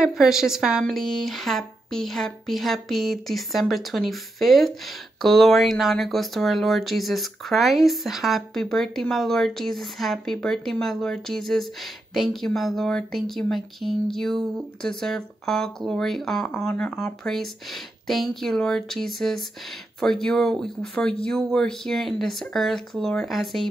my precious family. Happy, happy, happy December 25th. Glory and honor goes to our Lord Jesus Christ. Happy birthday, my Lord Jesus. Happy birthday, my Lord Jesus. Thank you, my Lord. Thank you, my King. You deserve all glory, all honor, all praise. Thank you, Lord Jesus, for you for you were here in this earth, Lord, as a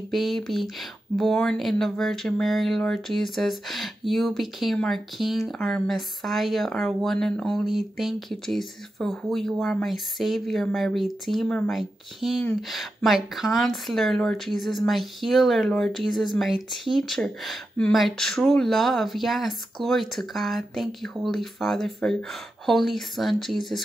baby born in the Virgin Mary, Lord Jesus. You became our King, our Messiah, our one and only. Thank you, Jesus, for who you are, my Savior, my Redeemer, my King, my Counselor, Lord Jesus, my Healer, Lord Jesus, my Teacher, my true love. Yes, glory to God. Thank you, Holy Father, for your Holy Son, Jesus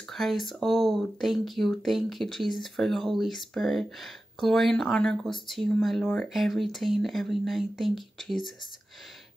Christ. Oh, thank you. Thank you, Jesus, for your Holy Spirit. Glory and honor goes to you, my Lord, every day and every night. Thank you, Jesus.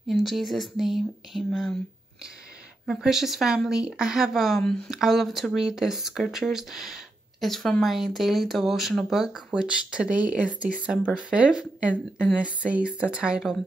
In Jesus' name, amen. My precious family, I have um I love to read the scriptures. It's from my daily devotional book, which today is December 5th, and, and it says the title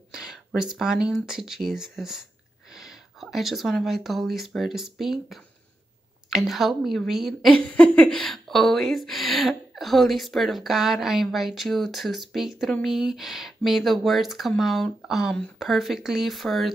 Responding to Jesus. I just want to invite the Holy Spirit to speak and help me read. Always, Holy Spirit of God, I invite you to speak through me. May the words come out um, perfectly for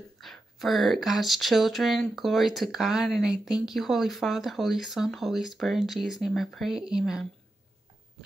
for God's children. Glory to God. And I thank you, Holy Father, Holy Son, Holy Spirit. In Jesus' name I pray. Amen.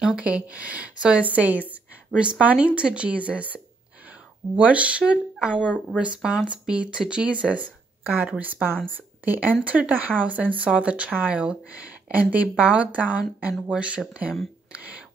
Okay, so it says, responding to Jesus. What should our response be to Jesus? God responds, They entered the house and saw the child, and they bowed down and worshiped him.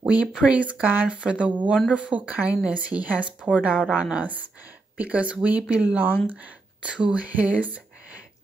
We praise God for the wonderful kindness he has poured out on us because we belong to his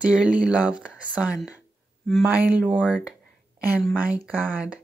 dearly loved Son, my Lord and my God.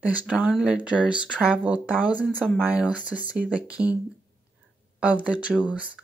The astrologers traveled thousands of miles to see the King of the Jews.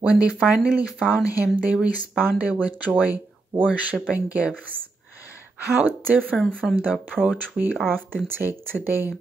When they finally found him, they responded with joy, worship, and gifts. How different from the approach we often take today.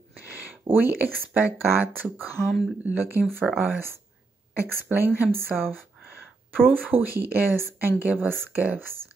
We expect God to come looking for us, explain himself, prove who he is, and give us gifts.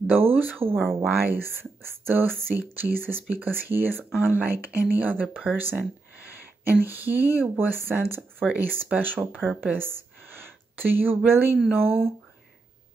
Those who are wise still seek Jesus because he is unlike any other person and he was sent for a special purpose. Do you really know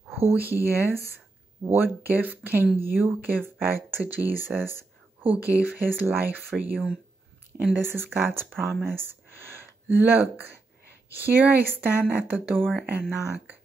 who he is? What gift can you give back to Jesus who gave his life for you? And this is God's promise. Look, here I stand at the door and knock.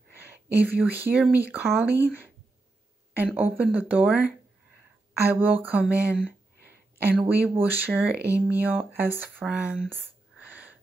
If you hear me calling and open the door, I will come in and we will share a meal as friends.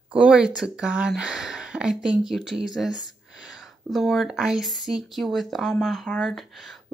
Glory to God. I thank you, Jesus. Lord, I seek you with all my heart.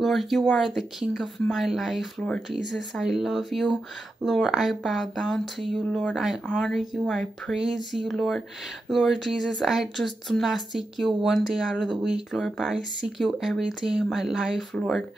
Lord, you are the King of my life, Lord Jesus. I love you. Lord, I bow down to you, Lord. I honor you. I praise you, Lord. Lord Jesus, I just do not seek you one day out of the week, Lord, but I seek you every day in my life, Lord.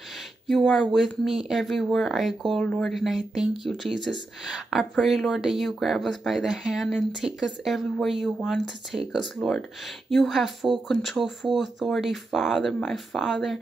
You are with me everywhere I go, Lord, and I thank you, Jesus. I pray, Lord, that you grab us by the hand and take us everywhere you want to take us, Lord. You have full control, full authority, Father, my Father.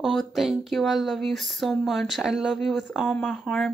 Oh, thank you. I love you so much. I love you with all my heart.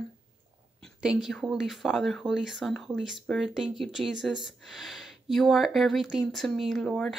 Thank you, Holy Father, Holy Son, Holy Spirit. Thank you, Jesus. You are everything to me, Lord.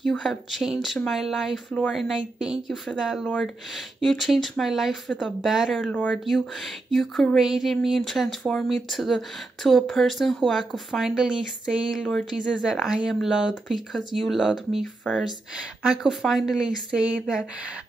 You have changed my life, Lord, and I thank you for that, Lord. You changed my life for the better, Lord. You you created me and transformed me to the to a person who I could finally say, Lord Jesus, that I am loved because you loved me first. I could finally say that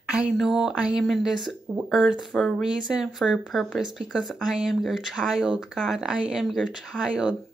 I know I am in this earth for a reason, for a purpose, because I am your child, God. I am your child.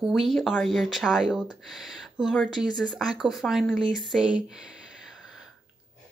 We are your child. Lord Jesus, I could finally say,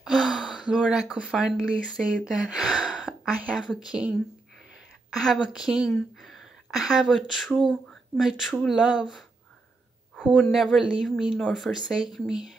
Oh, Lord, I could finally say that I have a king. I have a king. I have a true, my true love who will never leave me nor forsake me,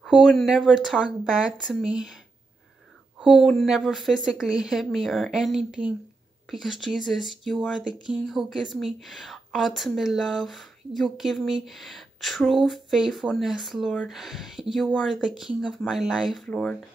who will never talk bad to me, who will never physically hit me or anything. Because Jesus, you are the King who gives me ultimate love. You give me true faithfulness, Lord. You are the King of my life, Lord.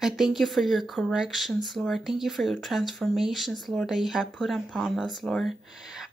I thank you for your corrections, Lord. I Thank you for your transformations, Lord, that you have put upon us, Lord.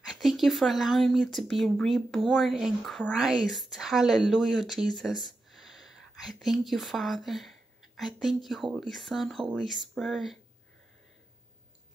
I thank you for allowing me to be reborn in Christ. Hallelujah, Jesus. I thank you, Father. I thank you, Holy Son, Holy Spirit.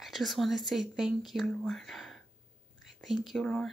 I just want to say thank you, Lord. I thank you, Lord.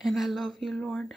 And I love you, Lord.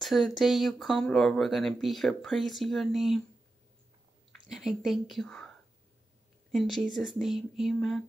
To the day you come, Lord, we're going to be here praising your name. And I thank you. In Jesus' name, amen.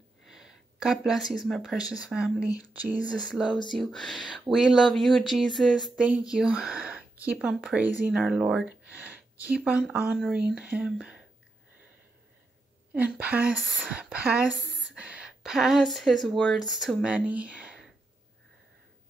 God bless you, my precious family. Jesus loves you. We love you, Jesus. Thank you. Keep on praising our Lord. Keep on honoring him. And pass, pass, pass his words to many.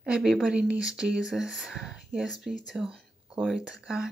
Everybody needs Jesus. Yes, me too. Glory to God.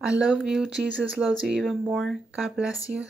I love you. Jesus loves you even more. God bless you.